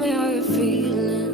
me how you're feeling.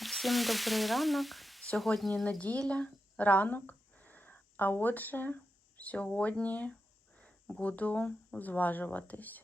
Всім добрий ранок. Сьогодні неділя, ранок. А отже, сьогодні буду зважуватись.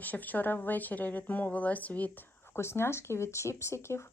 Ще вчора ввечері відмовилась від вкусняшки, від чіпсиків.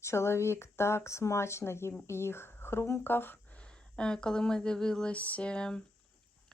Чоловік так смачно їх хрумкав, е, коли ми дивились е,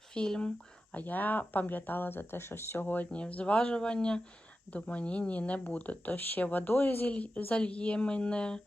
фільм. А я пам'ятала за те, що сьогодні зважування. Думаю, ні, ні, не буду. То ще водою зальє мене.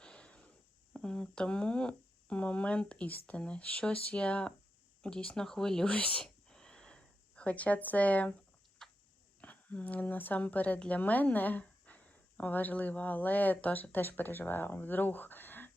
Тому момент істини. Щось я дійсно хвилююсь. Хоча це насамперед для мене важливо, але теж, теж переживаю. Вдруг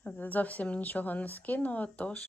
зовсім нічого не скинула, тож.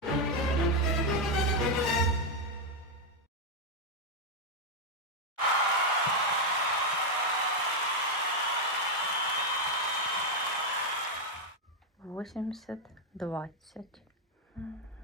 Вісімдесят двадцять.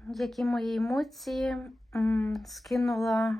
Які мої емоції? Скинула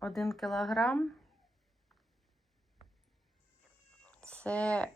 один кілограм. Це,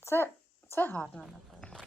це, це гарно, напевно.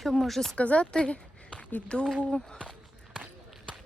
Що можу сказати? Іду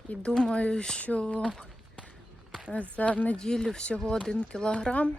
і думаю, що за неділю всього один кілограм.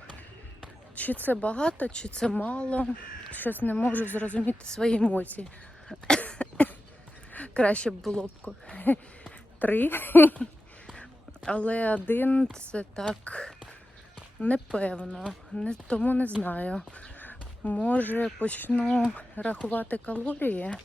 Чи це багато, чи це мало. Щось не можу зрозуміти свої емоції. Краще б було б три. Але один це так непевно. Не, тому не знаю. Може почну рахувати калорії,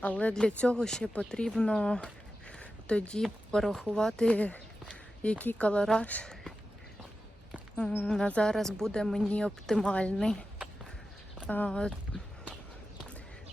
але для цього ще потрібно тоді порахувати, який калораж на зараз буде мені оптимальний.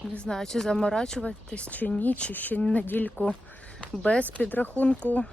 Не знаю, чи заморачуватись, чи ні, чи ще недільку без підрахунку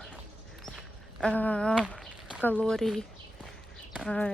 калорій.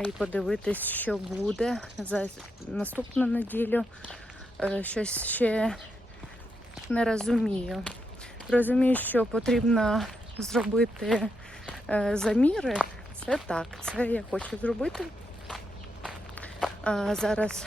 І подивитись, що буде за наступну неділю. Е, Щось ще не розумію. Розумію, що потрібно зробити е, заміри. Це так, це я хочу зробити. А, зараз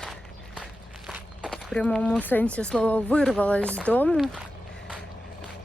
в прямому сенсі слова вирвалась з дому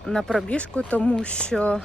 на пробіжку, тому що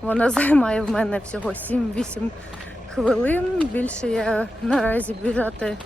вона займає в мене всього 7-8 хвилин. Більше я наразі біжати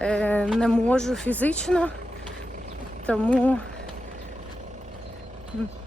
е, не можу фізично, тому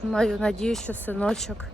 маю надію, що синочок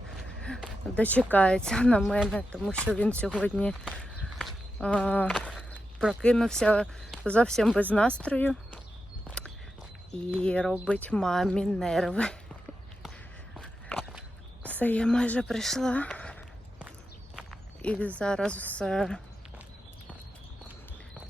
дочекається на мене, тому що він сьогодні е, прокинувся зовсім без настрою і робить мамі нерви. Все, я майже прийшла. І зараз е,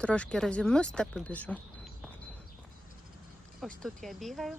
трошки розімнусь та побіжу. Ось тут я бігаю.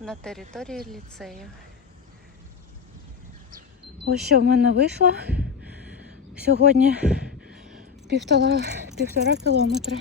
На території ліцею. Ось що в мене вийшло сьогодні півтора, півтора кілометра.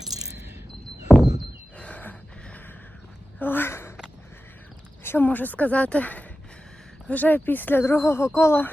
Ой, що можу сказати? Вже після другого кола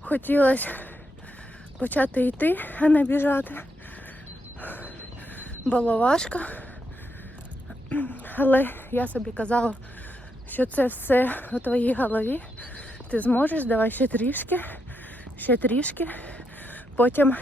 хотілося почати йти, а не біжати. Було важко. Але я собі казала, що це все у твоїй голові. Ти зможеш, давай ще трішки, ще трішки. Потім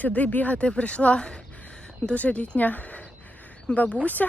сюди бігати прийшла дуже літня бабуся.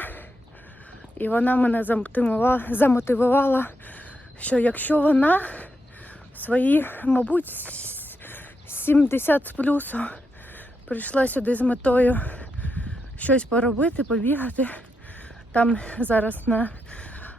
І вона мене замотивувала, замотивувала, що якщо вона свої, мабуть, 70 з плюсом прийшла сюди з метою щось поробити, побігати. Там зараз на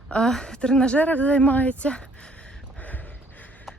а, тренажерах займається.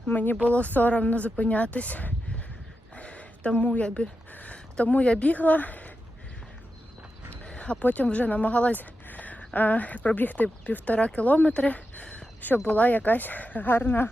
Мені було соромно зупинятись. Тому я. Тому я бігла, а потім вже намагалась е, пробігти півтора кілометри, щоб була якась гарна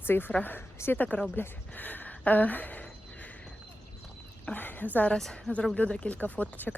цифра. Всі так роблять. Е, зараз зроблю декілька фоточок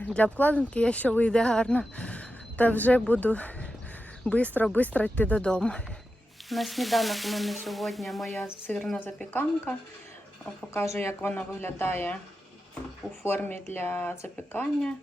для обкладинки, якщо вийде гарно. Та вже буду бистро, бистро йти додому. На сніданок у мене сьогодні моя сирна запіканка. Покажу, як вона виглядає у формі для запікання.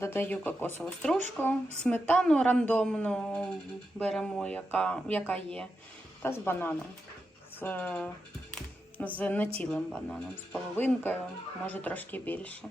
Додаю кокосову стружку, сметану рандомну беремо, яка, яка є, та з бананом. З, з нецілим бананом, з половинкою, може трошки більше.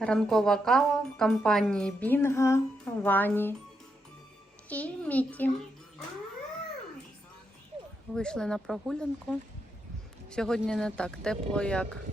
Ранкова кава в компанії Бінга, Вані і Мікі. Вийшли на прогулянку. Сьогодні не так тепло, як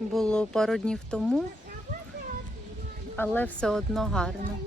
було пару днів тому, але все одно гарно.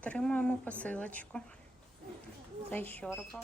Отримуємо посилочку. За щорбом.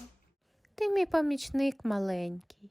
Ти мій помічник маленький.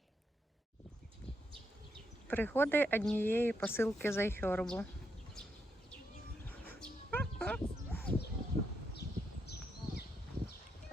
Пригоди однієї посилки за Хьорбу.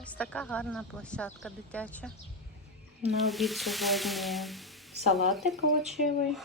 Ось така гарна площадка дитяча. На обід сьогодні салатик овочевий,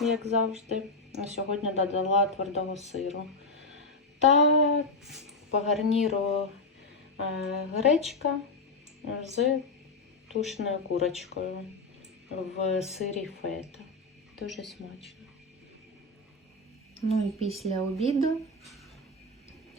як завжди. А сьогодні додала твердого сиру. Та по гарніру е, гречка з тушною курочкою в сирі фета. Дуже смачно. Ну і після обіду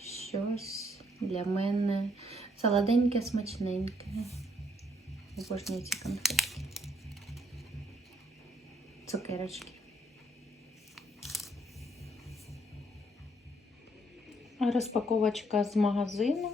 щось для мене солоденьке, смачненьке. Обожнюю ці конфетки. Цукерочки. Розпаковочка з магазину.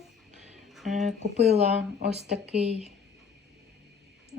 Е, Купила ось такий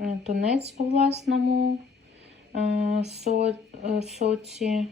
е, тунець у власному е, со- е, соці.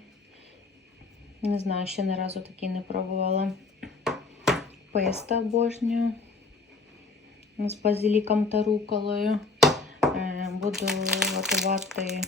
Не знаю, ще ні разу такий не пробувала. Песто обожнюю з базиліком та руколою. Е, Буду готувати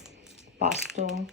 пасту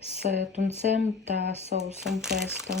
з тунцем та соусом песто.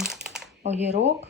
Огірок,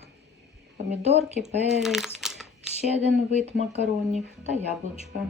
помідорки, перець, ще один вид макаронів та яблучко.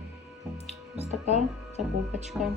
Ось така ця попочка.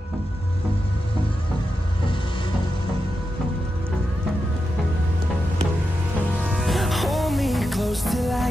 till I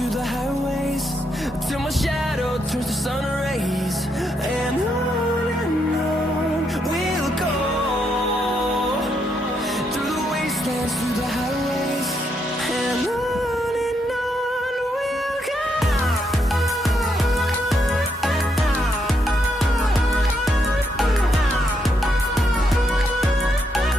through the highways, till my shadow turns to sun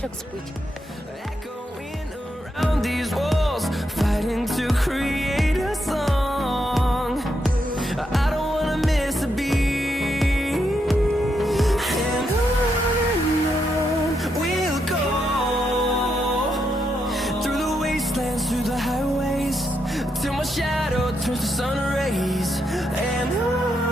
доки синочок спить.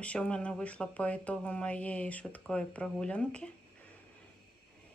Ось що в мене вийшло по ітогу моєї швидкої прогулянки.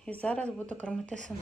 І зараз буду кормити сина.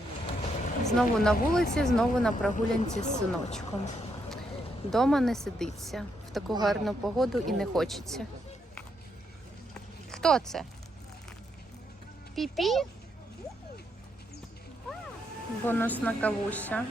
Знову на вулиці, знову на прогулянці з синочком. Дома не сидиться. В таку гарну погоду і не хочеться. Хто це? Піпі? Бонусна кавуся.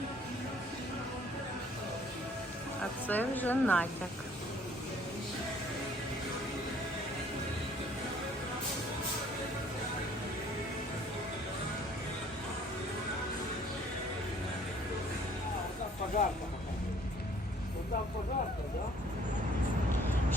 А це вже натяк.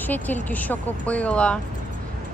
Ще тільки що купила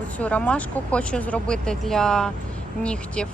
оцю ромашку, хочу зробити для нігтів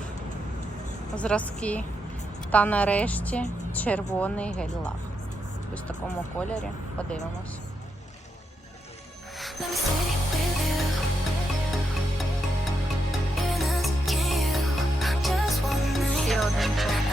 зразки. Та нарешті червоний гель-лак. Ось в такому кольорі. Подивимось. Let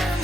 me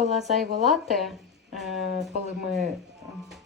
Випила зайве лате, е, коли ми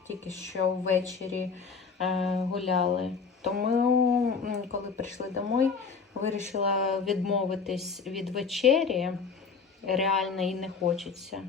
тільки що ввечері е, гуляли. Тому, коли прийшли домой, вирішила відмовитись від вечері. Реально і не хочеться.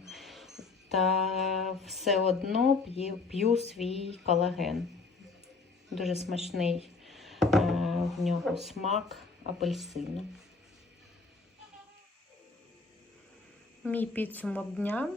Та все одно п'ю, п'ю свій колаген. Дуже смачний е, в нього смак апельсину. Мій підсумок дня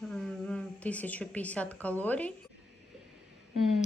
1050 калорій.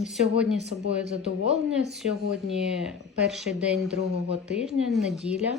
Сьогодні собою задоволення. Сьогодні перший день другого тижня, неділя.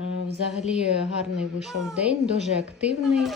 Е, Взагалі гарний вийшов день, дуже активний,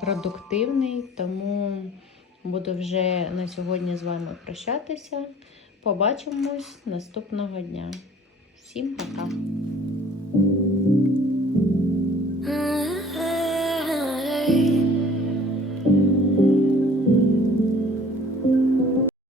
продуктивний. Тому буду вже на сьогодні з вами прощатися. Побачимось наступного дня. Всім пока!